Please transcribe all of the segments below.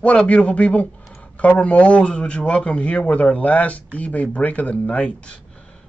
What up, beautiful people? Carver Moses with you. Welcome here with our last eBay break of the night.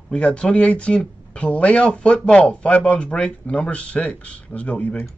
We got 2018 playoff football, five box break number six. Let's go, eBay.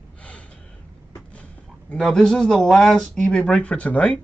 Now, this is the last eBay break for tonight,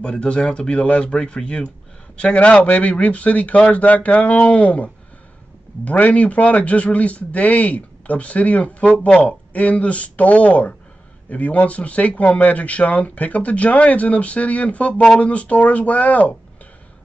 but it doesn't have to be the last break for you. Check it out, baby. RipCityCards.com. Brand new product just released today. Obsidian Football in the store. If you want some Saquon magic, Sean, pick up the Giants and Obsidian Football in the store as well.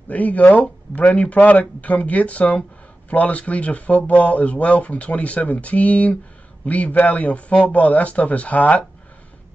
There you go. Brand new product. Come get some. Flawless Collegiate Football as well from 2017. Leaf Valiant Football. That stuff is hot.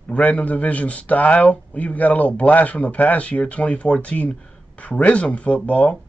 Random Division style. We even got a little blast from the past year, 2014 Prizm Football.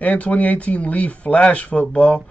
And 2018 Leaf Flash Football.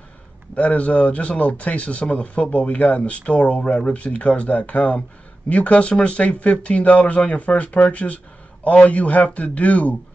That is uh, just a little taste of some of the football we got in the store over at RipCityCards.com. New customers save $15 on your first purchase. All you have to do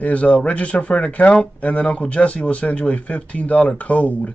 is uh, register for an account, and then Uncle Jesse will send you a $15 code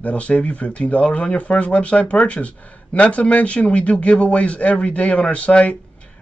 that'll save you $15 on your first website purchase. Not to mention, we do giveaways every day on our site.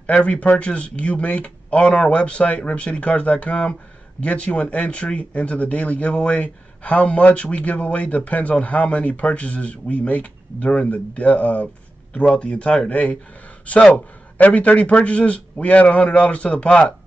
Every purchase you make on our website, ripcitycards.com, gets you an entry into the daily giveaway. How much we give away depends on how many purchases we make during the uh, throughout the entire day. So every 30 purchases, we add $100 to the pot.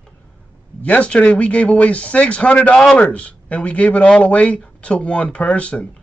Yesterday, we gave away $600 and we gave it all away to one person.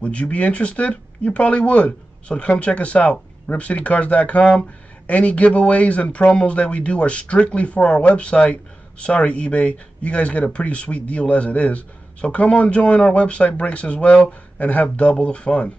Would you be interested? You probably would. So come check us out, ripcitycards.com. Any giveaways and promos that we do are strictly for our website. Sorry, eBay. You guys get a pretty sweet deal as it is. So come on, join our website breaks as well and have double the fun.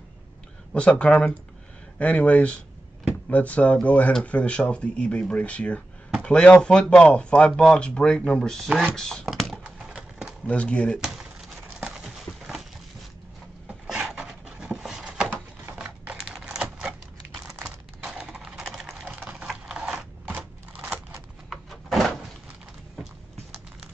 What's up, Carmen? Anyways, let's uh, go ahead and finish off the eBay breaks here. Playoff football, five box break number six. Let's get it.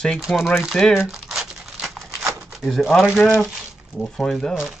Saquon right there. Is it autographed? We'll find out.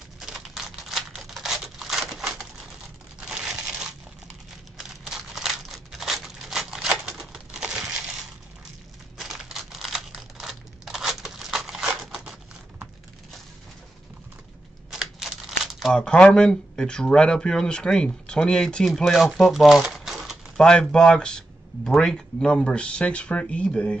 Uh, Carmen, it's right up here on the screen. 2018 playoff football, five box break number six for eBay.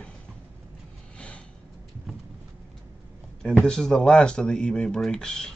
And this is the last of the eBay breaks.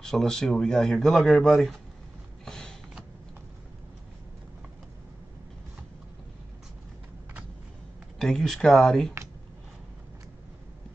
So let's see what we got here. Good luck, everybody. Thank you, Scotty.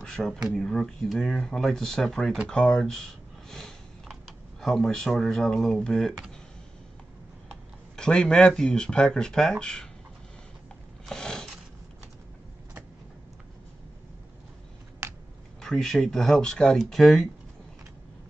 Sharp Penny rookie there. I like to separate the cards help my sorters out a little bit. Clay Matthews, Packers patch. Appreciate the help, Scotty K.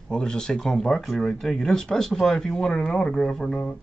Well, there's a Saquon Barkley right there. You didn't specify if you wanted an autograph or not.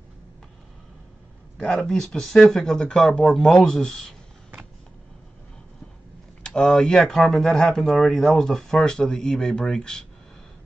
Gotta be specific of the cardboard Moses. Uh, yeah, Carmen, that happened already. That was the first of the eBay breaks.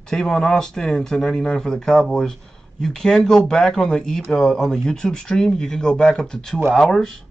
Tavon Austin to 99 for the Cowboys. You can go back on the uh, on the YouTube stream. You can go back up to two hours.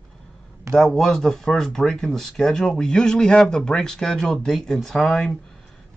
That was the first break in the schedule. We usually have the break schedule, date, and time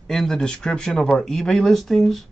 in the description of our eBay listings.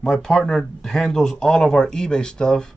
My partner handles all of our eBay stuff.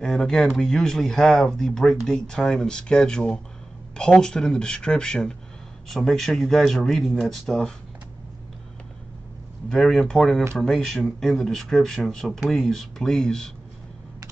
And again, we usually have the break date, time, and schedule posted in the description. So make sure you guys are reading that stuff very important information in the description. So please, please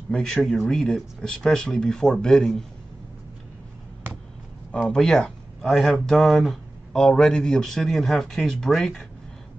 make sure you read it, especially before bidding. Uh, but yeah, I have done already the Obsidian half case break.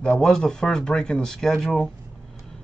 That was the first break in the schedule.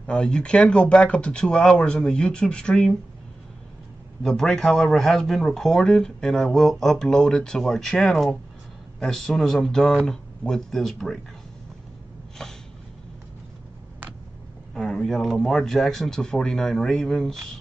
Uh, you can go back up to two hours in the YouTube stream. The break, however, has been recorded, and I will upload it to our channel as soon as I'm done with this break. All right, we got a Lamar Jackson to 49 Ravens.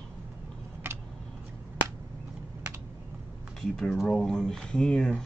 Keep it rolling here.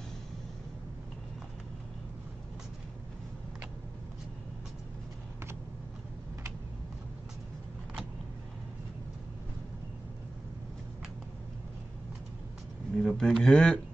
Need a big hit.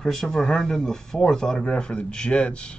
Christopher Herndon, the fourth autograph for the Jets.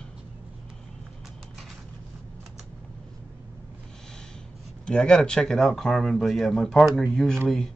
Yeah, I gotta check it out, Carmen. But yeah, my partner usually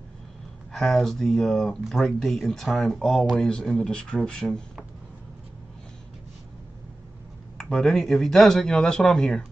has the uh, break date and time always in the description. But any if he doesn't, you know, that's what I'm here.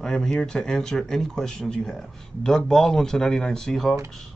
I am here to answer any questions you have. Doug Baldwin to 99 Seahawks.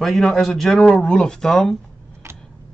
But you know, as a general rule of thumb,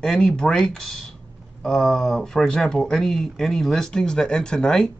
any breaks, uh, for example, any any listings that end tonight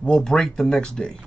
will break the next day.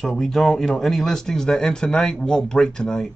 So we don't, you know, any listings that end tonight won't break tonight.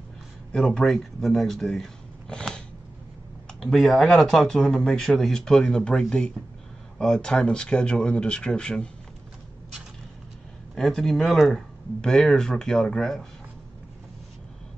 It'll break the next day. But yeah, I gotta talk to him and make sure that he's putting the break date, uh, time and schedule in the description. Anthony Miller, Bears rookie autograph.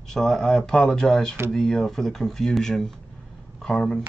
So I, I apologize for the uh, for the confusion, Carmen.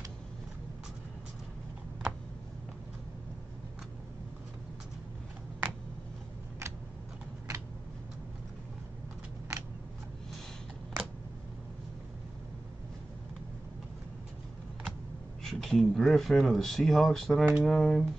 Shaquem Griffin of the Seahawks to 99.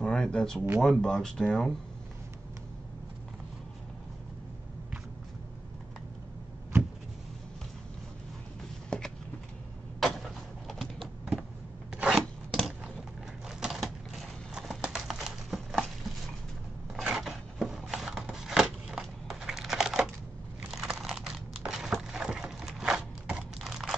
All right, that's one box down.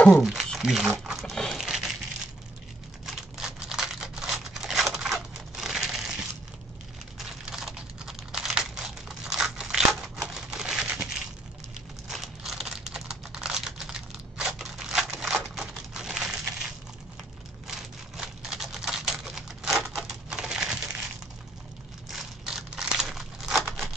Excuse me.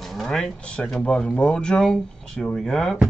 All right, second box Mojo. See what we got.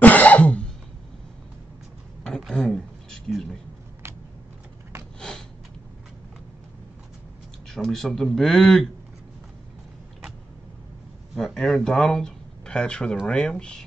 Excuse me. Show me something big. Got Aaron Donald, patch for the Rams.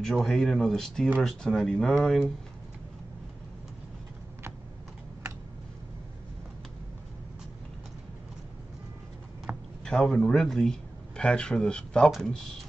Joe Haden of the Steelers to 99. Calvin Ridley, patch for the Falcons.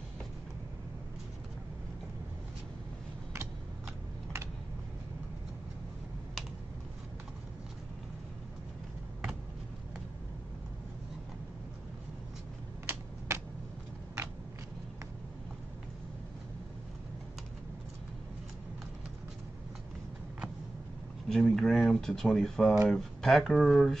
25 Packers.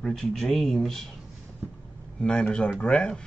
Richie James, Niners autograph.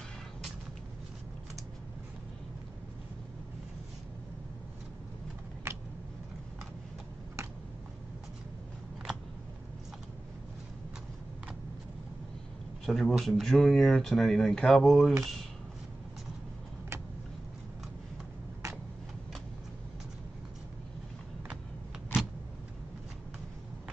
Cedric Wilson Jr. to 99 Cowboys.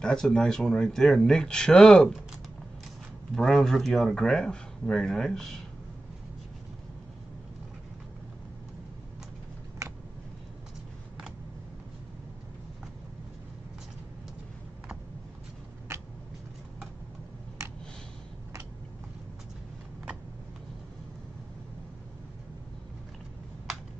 That's a nice one right there. Nick Chubb. Browns rookie autograph. Very nice.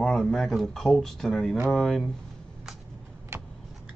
Marlon Mack of the Colts to 99.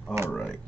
All right.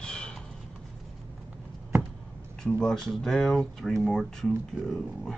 Two boxes down, three more to go.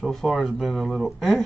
So far it's been a little eh.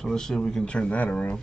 So let's see if we can turn that around.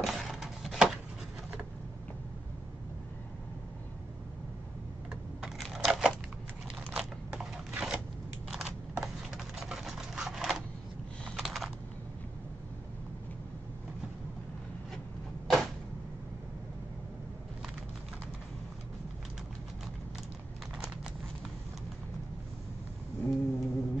Mm.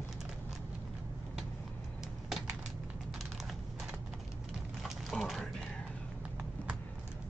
All right.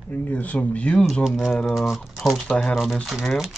Can get some views on that uh, post I had on Instagram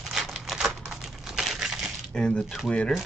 and the Twitter.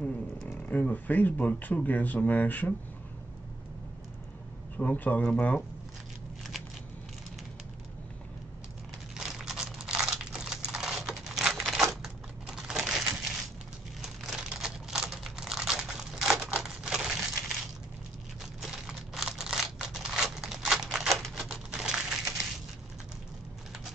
Mm, And the Facebook too, getting some action. That's what I'm talking about.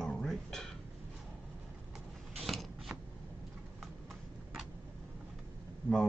All right.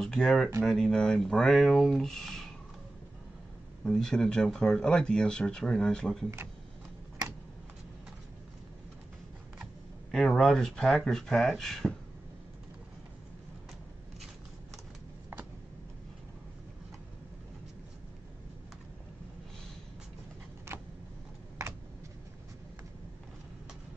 Myles Garrett, 99 Browns. And these hidden gem cards. I like the inserts. Very nice looking. Aaron Rodgers Packers patch.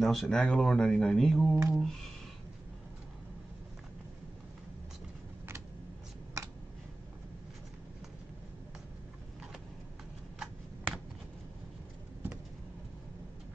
Nelson Agholor, 99 Eagles.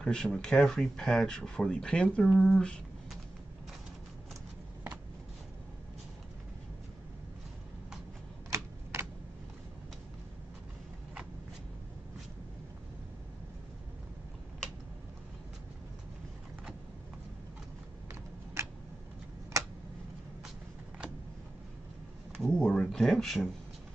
Christian McCaffrey patch for the Panthers.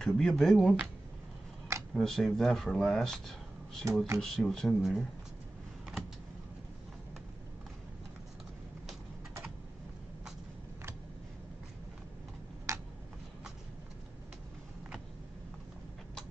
Could be a big one. I'm gonna save that for last. See what there's see what's in there.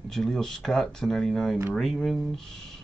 Jaleel Scott to 99 Ravens.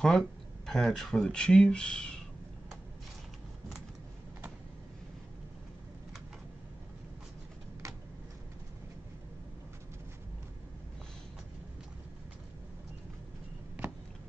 Hunt. Patch for the Chiefs.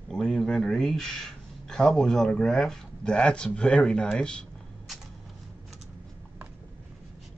Liam Vander Esch. Cowboys autograph. That's very nice.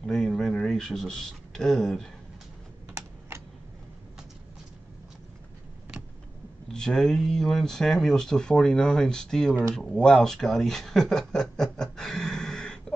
Liam Vander Esch is a stud. Jaylen Samuels to 49 Steelers. Wow, Scotty.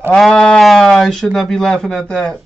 ah, I should not be laughing at that.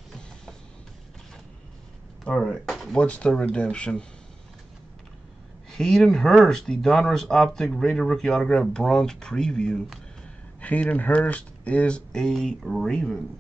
All right, what's the redemption? Hayden Hurst, the Donruss Optic Rated Rookie Autograph Bronze Preview. Hayden Hurst is a Raven.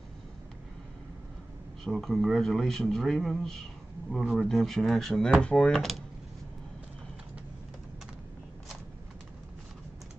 So congratulations, Ravens. A little redemption action there for you.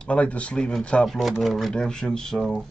I like to sleeve and top load the redemption so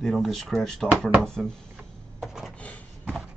they don't get scratched off or nothing.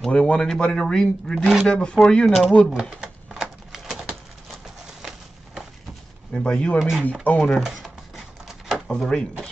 Wouldn't want anybody to re redeem that before you now, would we? And by you, I mean the owner of the Ravens.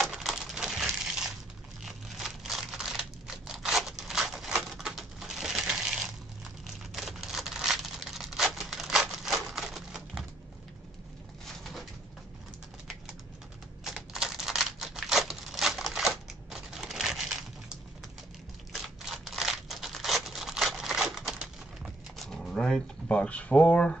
right, box four.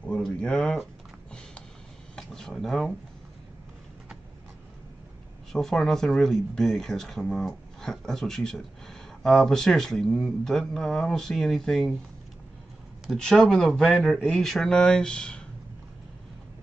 What do we got? Let's find out. So far, nothing really big has come out. That's what she said. Uh, but seriously, that, no, I don't see anything. The Chubb and the Vander Esch are nice.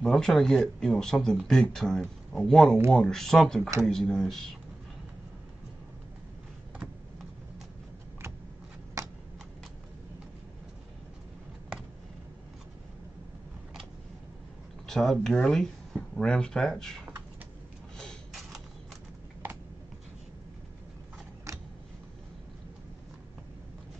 But I'm trying to get, you know, something big time. A one-on-one or something crazy nice. Todd Gurley, Rams patch.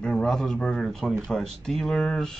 Ben Roethlisberger to 25 Steelers.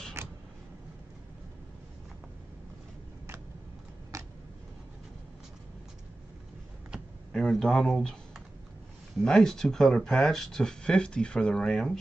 Aaron Donald. Nice two-color patch to 50 for the Rams.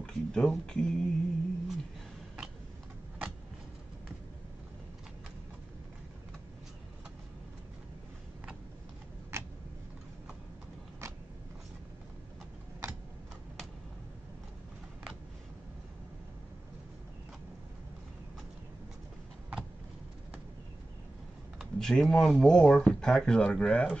J'Mon Moore, Packers autograph.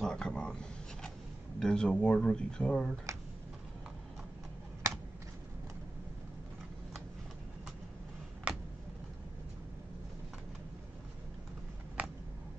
Oh, come on. Denzel Ward rookie card.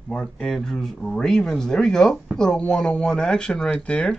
Mark Andrews Ravens. There we go. Little one-on-one action right there.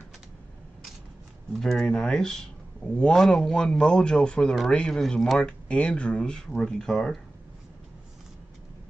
Very nice. One of one mojo for the Ravens. Mark Andrews rookie card.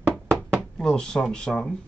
A Little something something.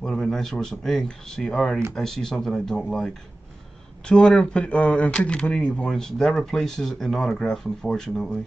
Would have been nicer with some ink. See, already I see something I don't like. 250 uh, Panini points. That replaces an autograph, unfortunately.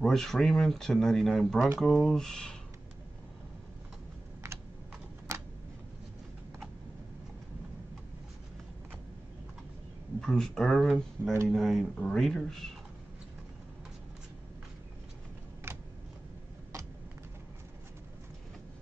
Royce Freeman to 99 Broncos. Bruce Irvin, 99 Raiders.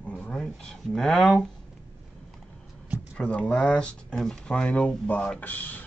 All right, now for the last and final box.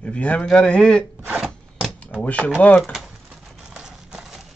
If you haven't got a hit, I wish you luck.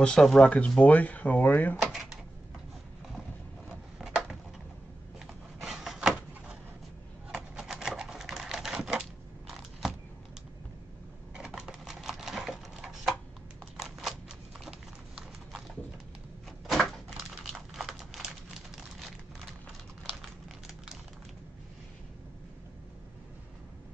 What's up, Rockets boy? How are you?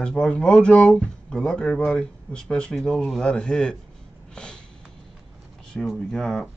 Last box mojo. Good luck, everybody. Especially those without a hit. See what we got.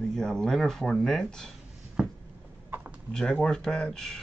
We got Leonard Fournette. Jaguars patch.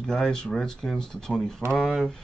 Guice, Redskins to 25.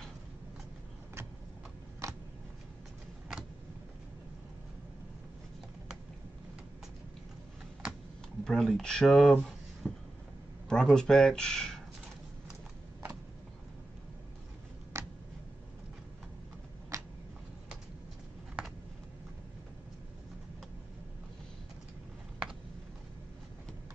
Bradley Chubb, Broncos patch.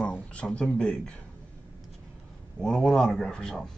On, something big. 101 autograph or something.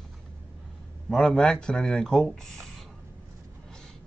Marlon Mack to 99 Colts.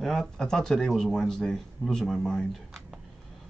Yeah, I, I thought today was Wednesday. I'm losing my mind. I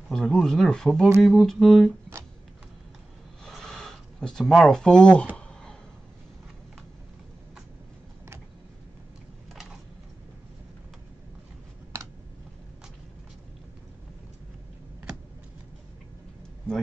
was like, oh, isn't there a football game on tonight? That's tomorrow, fool.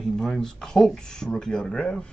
Nyheim Hines Colts rookie autograph.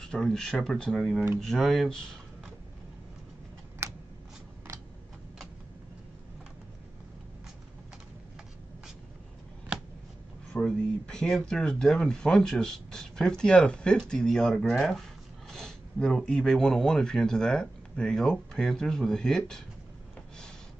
Sterling Shepard to 99 Giants. For the Panthers, Devin Funchess, 50 out of 50, the autograph. Little eBay 101 if you're into that. There you go. Panthers with a hit.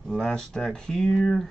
Last stack here.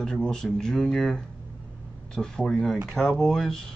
Cedric Wilson Jr. to 49 Cowboys.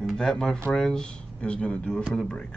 And that, my friends, is going to do it for the break.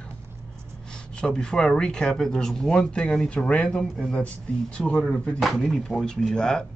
So before I recap it, there's one thing I need to random, and that's the 250 Panini points we got.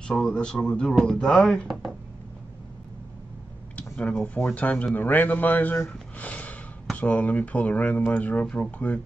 So that's what I'm gonna do. Roll the die. I'm gonna go four times in the randomizer. So let me pull the randomizer up real quick.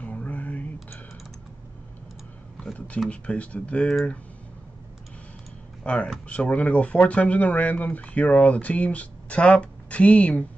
All right. Got teams pasted there. All right, so we're gonna go four times in the random. Here are all the teams. Top team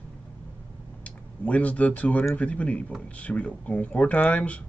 wins the 250 Panini points. Here we go. Going four times.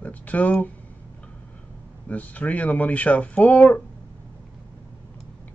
That's two. That's three, and the money shot four.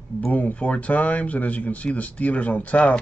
Boom, four times, and as you can see, the Steelers on top.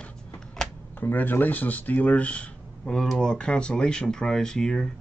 Congratulations, Steelers. A little uh, consolation prize here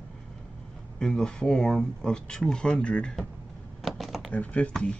in the form of 250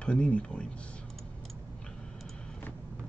Panini points.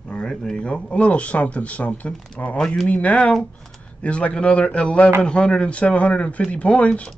All right, there you go. A little something, something. Uh, all you need now is like another 1,100 and 750 points,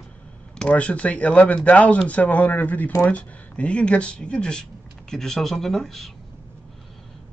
or I should say 11,750 points, and you can get you can just get yourself something nice.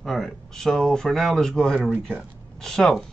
All right. So for now, let's go ahead and recap. So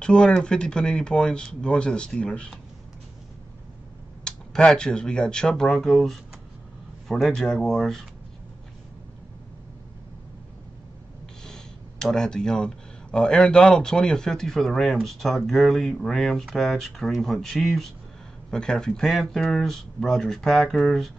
250 Panini points going to the Steelers. Patches, we got Chubb Broncos, for Fournette Jaguars. Thought I had to yawn. Uh, Aaron Donald, 20 of 50 for the Rams. Todd Gurley, Rams patch. Kareem Hunt, Chiefs. McCaffrey, Panthers. Rodgers, Packers.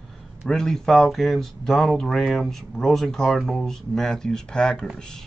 Ridley, Falcons. Donald, Rams. Rosen, Cardinals. Matthews, Packers.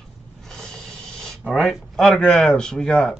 All right, autographs. We got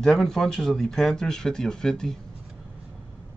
Devin Funchess of the Panthers, 50 of 50.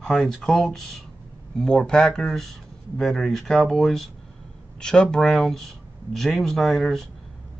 Hines, Colts. Moore Packers, Vander Esch Cowboys, Chubb Browns, James Niners,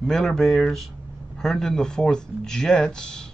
Miller Bears, Herndon the Fourth Jets.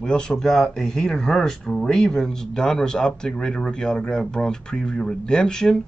We also got a Hayden Hurst Ravens Donruss Optic Rated Rookie Autograph Bronze Preview Redemption.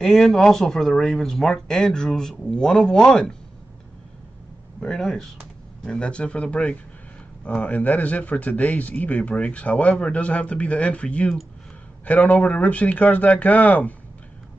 And also for the Ravens, Mark Andrews, one of one. Very nice. And that's it for the break. Uh, and that is it for today's eBay breaks. However, it doesn't have to be the end for you head on over to ripcitycards.com.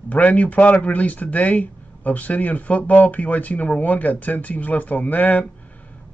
Brand new product released today. Obsidian Football, PYT number one. Got 10 teams left on that.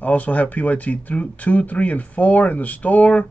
I also have PYT 2, 3, and 4 in the store.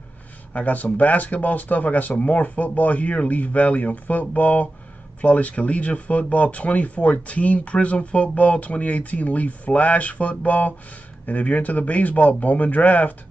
I got some basketball stuff. I got some more football here. Leaf Valiant football. Flawless Collegiate Football. 2014 Prizm Football. 2018 Leaf Flash Football. And if you're into the baseball, Bowman Draft.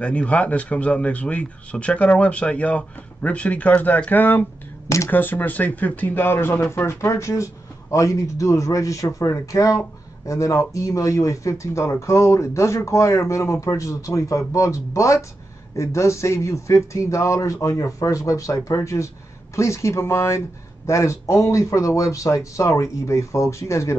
That new hotness comes out next week. So check out our website, y'all. RipCityCards.com. New customers save $15 on their first purchase. All you need to do is register for an account, and then I'll email you a $15 code. It does require a minimum purchase of 25 bucks, but it does save you $15 on your first website purchase. Please keep in mind that is only for the website. Sorry, eBay folks. You guys get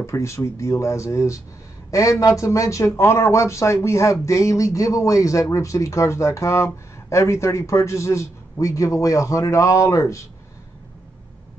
a pretty sweet deal as is. And not to mention, on our website, we have daily giveaways at ripcitycards.com. Every 30 purchases, we give away $100.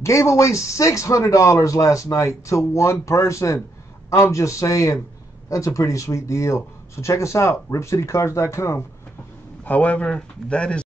Gave away $600 last night to one person. I'm just saying, that's a pretty sweet deal. So check us out, ripcitycards.com. However, that is